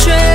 trip.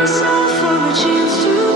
myself for a chance to